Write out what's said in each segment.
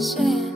change.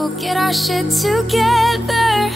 We'll get our shit together.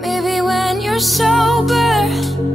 Maybe when you're sober.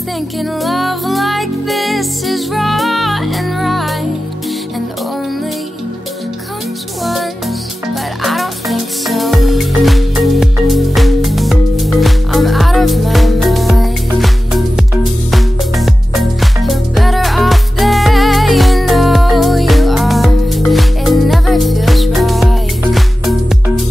thinking love.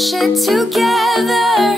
push it together.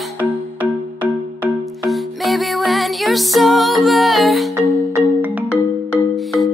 Maybe when you're sober.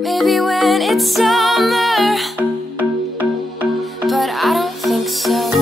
Maybe when it's summer. But I don't think so.